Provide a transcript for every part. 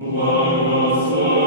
Vana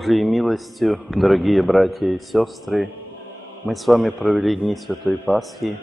Божьей милостью, дорогие братья и сестры, мы с вами провели дни Святой Пасхи,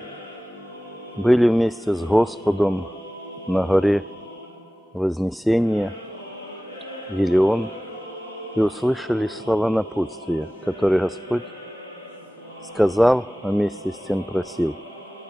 были вместе с Господом на горе Вознесения, Елеон, и услышали слова напутствия, которые Господь сказал, а вместе с тем просил,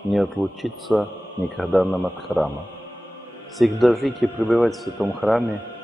не отлучиться никогда нам от храма. Всегда жить и пребывать в святом храме –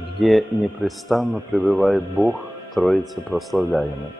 где непрестанно пребывает Бог Троицы Прославляемой.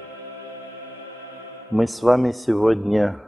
Мы с вами сегодня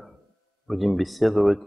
будем беседовать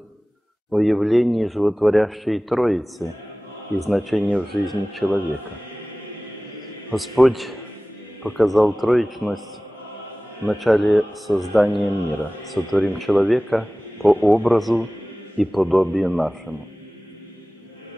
о явлении животворящей Троицы и значении в жизни человека. Господь показал троичность в начале создания мира. Сотворим человека по образу и подобию нашему.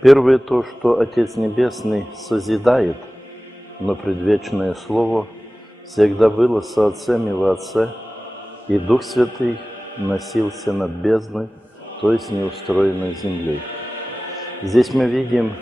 Первое то, что Отец Небесный созидает, но предвечное Слово всегда было со Отцем и во Отце, и Дух Святый носился над бездной, то есть неустроенной землей. Здесь мы видим,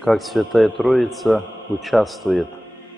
как Святая Троица участвует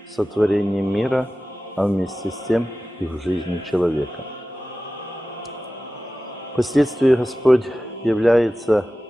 в сотворении мира, а вместе с тем и в жизни человека. Впоследствии Господь является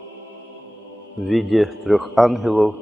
в виде трех ангелов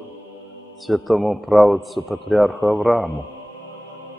святому правоцу патриарху Аврааму,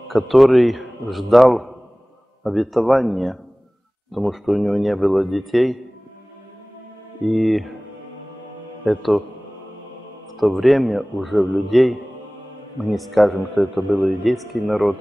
который ждал обетования, потому что у него не было детей, и это в то время уже в людей, мы не скажем, что это был иудейский народ,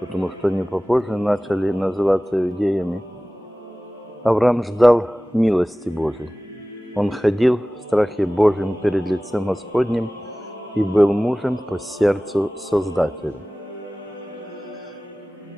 потому что они попозже начали называться иудеями. Авраам ждал милости Божией. Он ходил в страхе Божьем перед лицем Господним и был мужем по сердцу Создателя.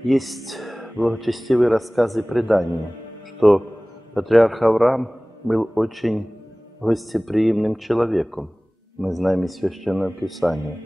Есть благочестивые рассказы и предания, что патриарх Авраам был очень гостеприимным человеком. Мы знаем из Священного Писания.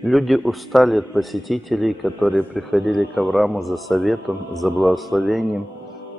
Люди устали от посетителей, которые приходили к Аврааму за советом, за благословением,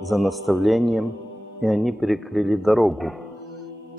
за наставлением, и они перекрыли дорогу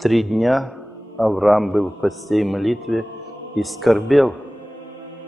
Три дня Авраам был в посте и молитве и скорбел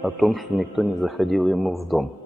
о том, что никто не заходил ему в дом.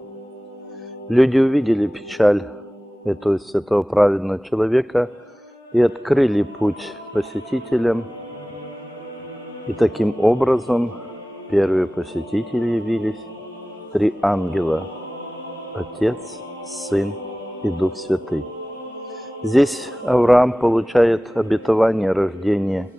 Люди увидели печаль этого святого праведного человека и открыли путь посетителям. И таким образом первые посетители явились три ангела – Отец, Сын и Дух Святый. Здесь Авраам получает обетование рождения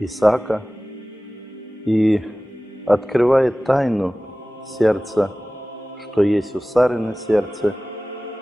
Исаака и открывает тайну сердца, что есть у Сары на сердце,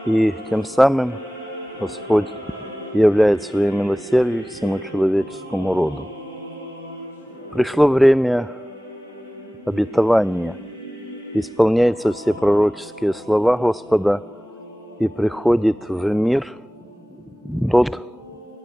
и тем самым Господь являет свое милосердие всему человеческому роду. Пришло время обетования, исполняются все пророческие слова Господа, и приходит в мир – тот,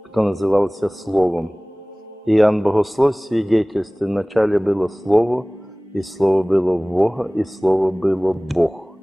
кто назывался Словом. Иоанн Богослов свидетельствует, вначале было Слово, и Слово было Бога, и Слово было Бог,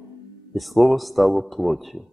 и Слово стало плотью.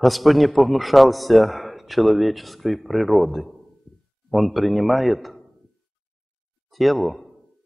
Господь не погнушался человеческой природы. Он принимает тело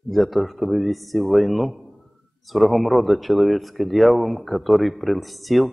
для того, чтобы вести войну с врагом рода человеческого дьяволом, который прельстил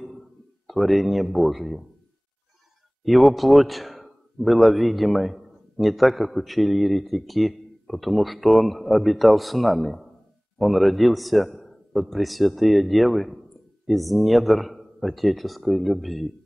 творение Божье. Его плоть была видимой не так, как учили еретики, потому что Он обитал с нами. Он родился от Пресвятые Девы из недр отеческой любви.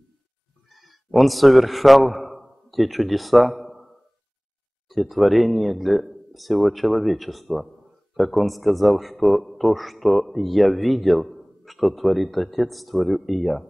Он совершал те чудеса, те творения для всего человечества, как он сказал, что то, что я видел, что творит Отец, творю и я.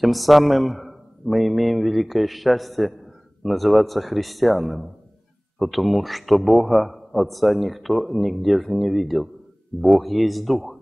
Тем самым мы имеем великое счастье называться христианами, потому что Бога Отца никто нигде же не видел. Бог есть Дух.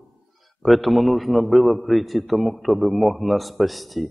Поэтому нужно было прийти тому, кто бы мог нас спасти,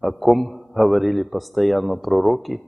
о ком говорили постоянно пророки,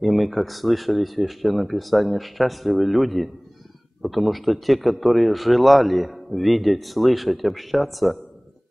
и мы, как слышали в Священном Писании, счастливы люди, потому что те, которые желали видеть, слышать, общаться,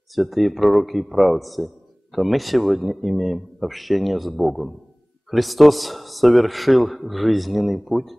святые пророки и правцы, то мы сегодня имеем общение с Богом. Христос совершил жизненный путь,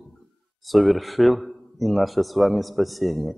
совершил и наше с вами спасение.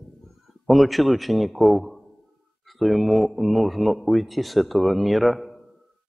Он учил учеников, что ему нужно уйти с этого мира,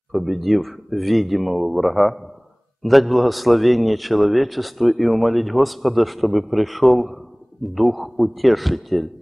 победив видимого врага, дать благословение человечеству и умолить Господа, чтобы пришел Дух Утешитель,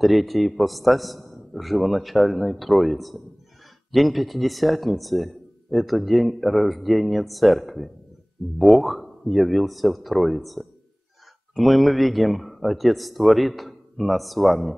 третья ипостась живоначальной Троицы. День Пятидесятницы – это день рождения Церкви. Бог явился в Троице. Мы, мы видим, Отец творит нас с вами,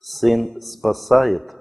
Сын спасает,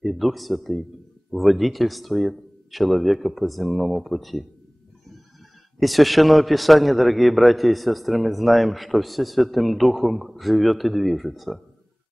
и Дух Святый водительствует человека по земному пути. Из Священного Писания, дорогие братья и сестры, мы знаем, что все Святым Духом живет и движется.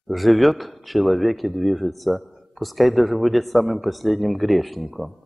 Живет человек и движется, пускай даже будет самым последним грешником.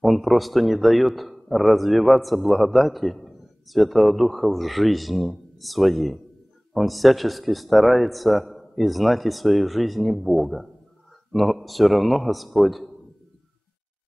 Он просто не дает развиваться благодати Святого Духа в жизни своей. Он всячески старается и знать из своей жизни Бога. Но все равно Господь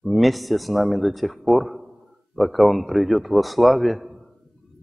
вместе с нами до тех пор, пока Он придет во славе,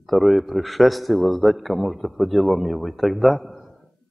второе пришествие воздать кому-то по делам Его. И тогда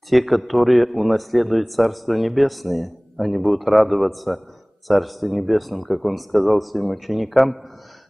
те, которые унаследуют Царство Небесное, они будут радоваться Царстве Небесном, как Он сказал своим ученикам,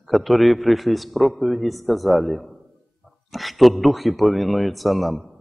которые пришли с проповеди и сказали, что духи повинуются нам.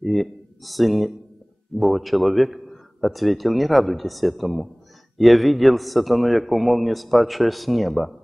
И Сын Бога человек ответил, не радуйтесь этому. Я видел сатану, яко молния, спадшая с неба.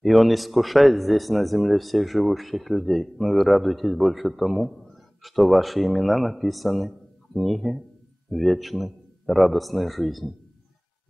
И он искушает здесь на земле всех живущих людей. Но вы радуетесь больше тому, что ваши имена написаны в книге вечной радостной жизни.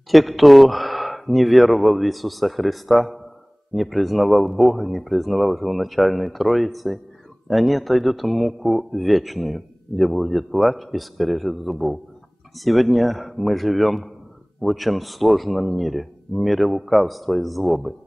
Те, кто не веровал в Иисуса Христа, не признавал Бога, не признавал Живоначальной Троицы, они отойдут в муку вечную, где будет плач и скрежет зубов. Сегодня мы живем в очень сложном мире, в мире лукавства и злобы –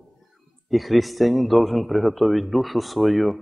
и христианин должен приготовить душу свою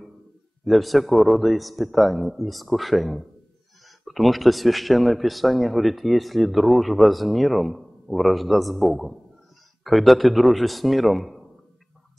для всякого рода испытаний и искушений. Потому что Священное Писание говорит, если дружба с миром, вражда с Богом. Когда ты дружишь с миром,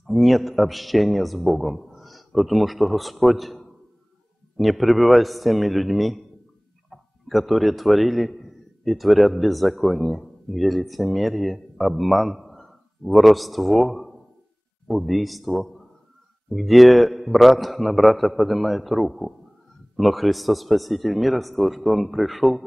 нет общения с Богом, потому что Господь не пребывает с теми людьми, которые творили и творят беззаконие, где лицемерие, обман, воровство, убийство, где брат на брата поднимает руку. Но Христос, Спаситель мира, сказал, что Он пришел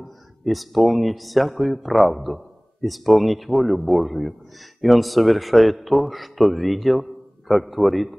исполнить всякую правду, исполнить волю Божию. И Он совершает то, что видел, как творит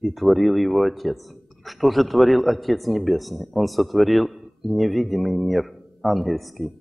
и творил Его Отец. Что же творил Отец Небесный? Он сотворил невидимый мир ангельский.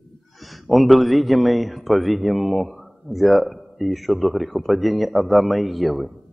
Он был видимый, по-видимому, для еще до грехопадения Адама и Евы –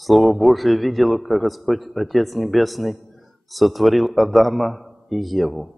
Слово Божие видело, как Господь Отец Небесный сотворил Адама и Еву.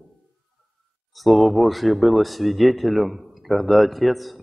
Слово Божье было свидетелем, когда Отец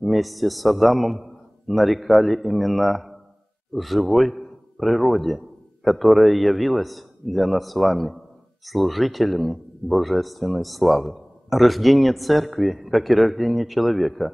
вместе с Адамом нарекали имена живой природе, которая явилась для нас с вами служителями божественной славы. Рождение церкви, как и рождение человека,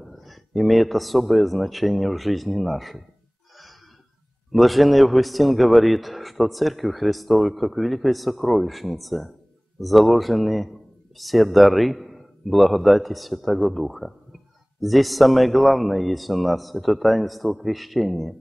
имеет особое значение в жизни нашей. Блаженный Августин говорит, что Церковь Христовой, как в великой сокровищнице, заложены все дары благодати Святого Духа. Здесь самое главное есть у нас – это таинство крещения,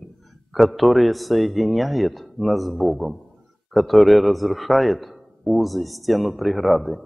которое соединяет нас с Богом, которое разрушает узы, стену преграды,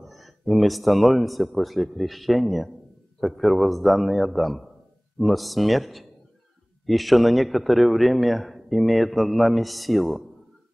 и мы становимся после крещения, как первозданный Адам. Но смерть еще на некоторое время имеет над нами силу.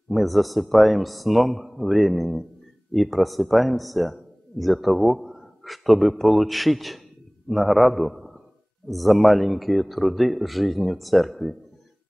Мы засыпаем сном времени и просыпаемся для того, чтобы получить награду за маленькие труды жизни в церкви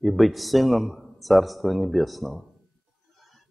и быть сыном Царства Небесного.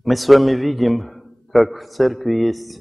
Мы с вами видим, как в церкви есть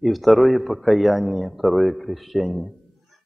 И второе покаяние, второе крещение.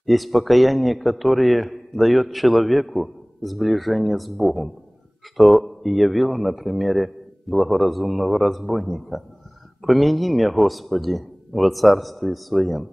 Есть покаяние, которое дает человеку сближение с Богом, что и явило на примере благоразумного разбойника. «Помяни меня, Господи, во Царстве Своем».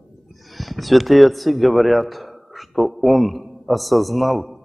Святые отцы говорят, что он осознал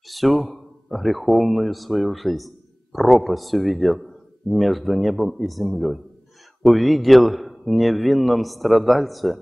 всю греховную свою жизнь, пропасть увидел между небом и землей, увидел в невинном страдальце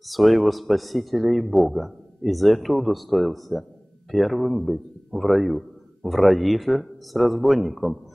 своего Спасителя и Бога, и за это удостоился первым быть в раю. В раю же с разбойником.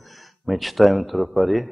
Мы читаем в тропаре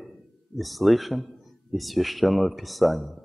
и слышим из Священного Писания.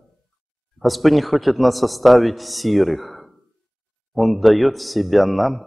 Господь не хочет нас оставить сирых. Он дает себя нам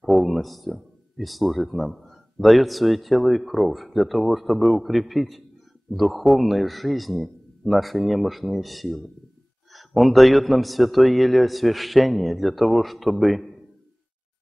полностью и служит нам. Дает свое тело и кровь для того, чтобы укрепить духовной жизни наши немощные силы. Он дает нам святое еле освящение для того, чтобы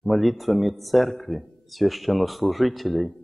молитвами церкви, священнослужителей,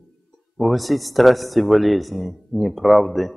угасить страсти болезней, неправды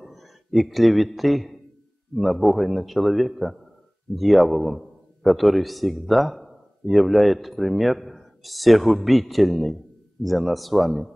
и клеветы на Бога и на человека дьяволом, который всегда являет пример всегубительный для нас с вами.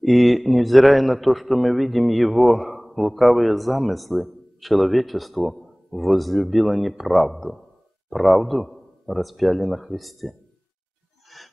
И невзирая на то, что мы видим его лукавые замыслы, человечеству возлюбило неправду. Правду распяли на Христе.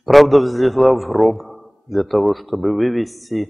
Правда взлегла в гроб для того, чтобы вывести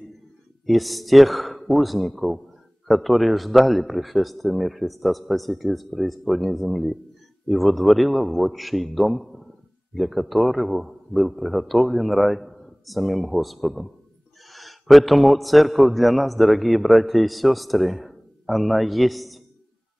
из тех узников, которые ждали пришествия мира Христа, Спасителя из преисподней земли, и водворила в отчий дом, для которого был приготовлен рай самим Господом. Поэтому церковь для нас, дорогие братья и сестры, она есть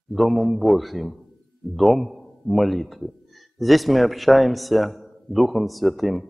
Домом Божьим, дом молитвы. Здесь мы общаемся Духом Святым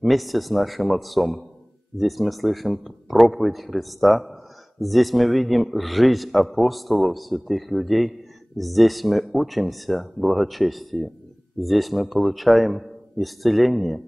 вместе с нашим Отцом. Здесь мы слышим проповедь Христа. Здесь мы видим жизнь апостолов, святых людей. Здесь мы учимся благочестию. Здесь мы получаем исцеление.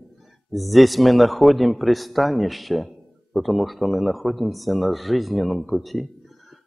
Здесь мы находим пристанище, потому что мы находимся на жизненном пути,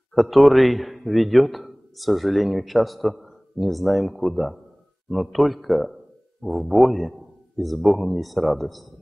который ведет к сожалению, часто не знаем куда. Но только в Боге и с Богом есть радость.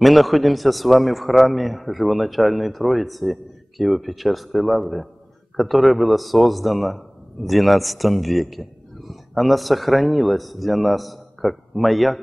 Мы находимся с вами в храме Живоначальной Троицы Киево-Печерской лавры, которая была создана в XII веке. Она сохранилась для нас как маяк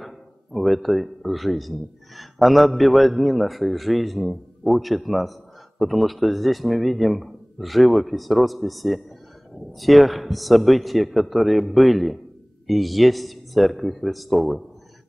в этой жизни. Она отбивает дни нашей жизни, учит нас, потому что здесь мы видим живопись, росписи те события, которые были и есть в Церкви Христовой.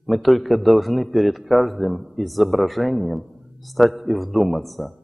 Мы только должны перед каждым изображением стать и вдуматься,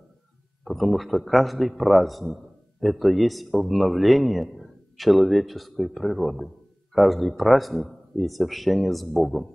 потому что каждый праздник – это есть обновление человеческой природы. Каждый праздник есть общение с Богом.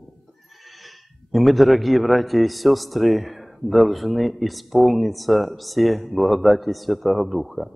И мы, дорогие братья и сестры, должны исполниться все благодати Святого Духа.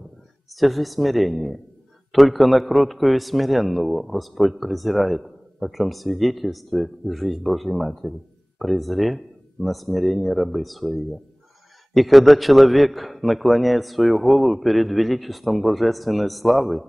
Стяжи смирение – только на кроткую и смиренного Господь презирает, о чем свидетельствует жизнь Божьей Матери. Презре на смирение рабы свои. И когда человек наклоняет свою голову перед величеством божественной славы,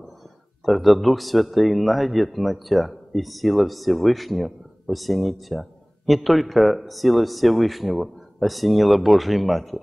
тогда Дух Святый найдет на тебя, и сила Всевышнего осенит тебя. Не только сила Всевышнего осенила Божьей Матерь.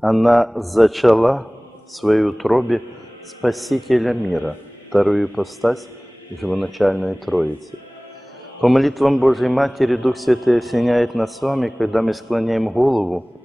Она зачала в своей утробе Спасителя мира – вторую ипостась живоначальной Троицы. По молитвам Божьей Матери Дух Святый осеняет нас с вами, когда мы склоняем голову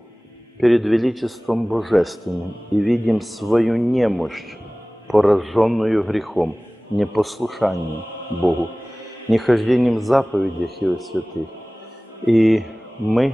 перед величеством Божественным и видим свою немощь, пораженную грехом, непослушанием Богу, нехождением в заповедях Его святых. И мы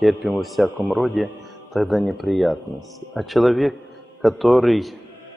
терпим во всяком роде тогда неприятности. А человек, который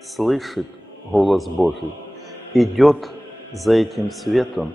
слышит голос Божий, идет за этим светом,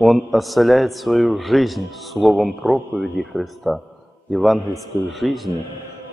он осоляет свою жизнь словом проповеди Христа, евангельской жизни,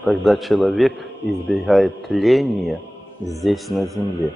тогда человек избегает тления здесь на земле,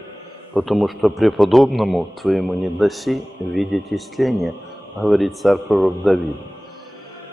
потому что преподобному твоему не даси видеть истление, говорит царь пророк Давид.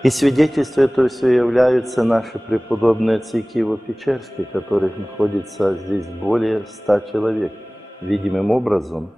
И свидетельство этого все являются наши преподобные отцы Киево-Печерские, которых находится здесь более ста человек – видимым образом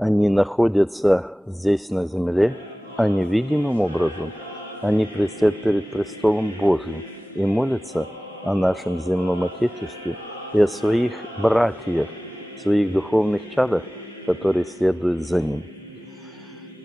они находятся здесь на земле, а невидимым образом они предстоят перед престолом Божьим и молятся о нашем земном Отечестве и о своих братьях, своих духовных чадах, которые следуют за ним.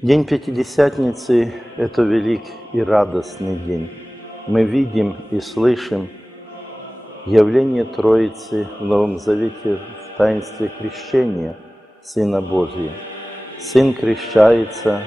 День Пятидесятницы – это велик и радостный день. Мы видим и слышим явление Троицы в Новом Завете в таинстве крещения Сына Божия. Сын крещается,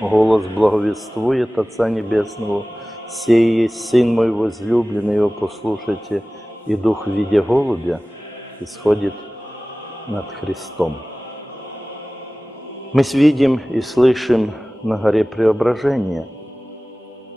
голос благовествует Отца Небесного, «Сей есть Сын мой возлюбленный, его послушайте», и Дух в виде голубя исходит над Христом. Мы видим и слышим на горе преображения.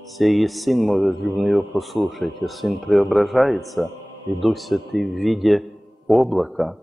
«Сей есть Сын мой возлюбленный, его послушайте». Сын преображается, и Дух Святый в виде облака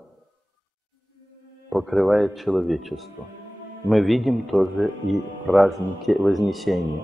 покрывает человечество – мы видим тоже и праздники Вознесения.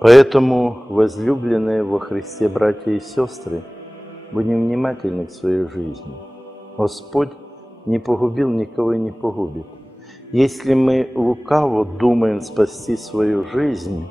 Поэтому, возлюбленные во Христе братья и сестры, будем внимательны к своей жизни. Господь не погубил никого и не погубит. Если мы лукаво думаем спасти свою жизнь,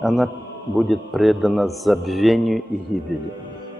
она будет предана забвению и гибели.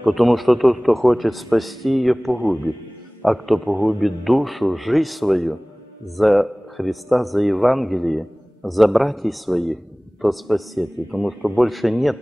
Потому что тот, кто хочет спасти ее, погубит. А кто погубит душу, жизнь свою за Христа за Евангелие, за братьев своих, то спасет. Потому что больше нет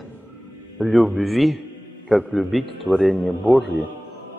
любви, как любить творение Божье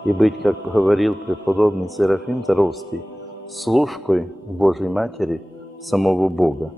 и быть, как говорил преподобный Серафим Таровский, служкой Божьей Матери, самого Бога.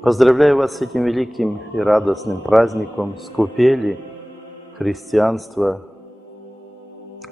Поздравляю вас с этим великим и радостным праздником, с купели христианства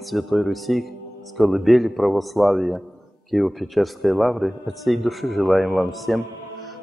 Святой Руси, с колыбели православия – Киево-Печерской лавры, от всей души желаем вам всем,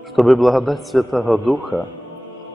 чтобы благодать Святого Духа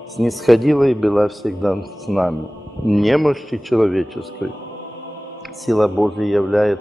снисходила и была всегда с нами, немощи человеческой. Сила Божья являет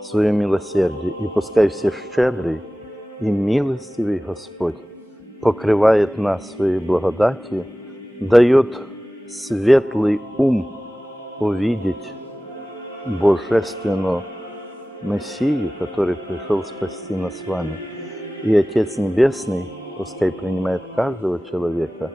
свое милосердие, и пускай все щедрый и милостивый Господь покрывает нас своей благодатью, дает светлый ум увидеть божественного Мессию, который пришел спасти нас с вами. И Отец Небесный пускай принимает каждого человека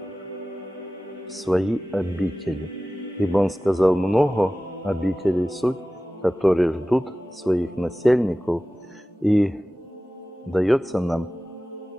в свои обители. Ибо Он сказал, много обителей суть, которые ждут своих насельников, и дается нам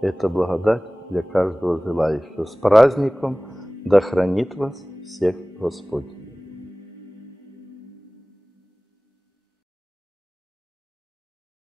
эта благодать для каждого желающего. С праздником да хранит вас всех Господь!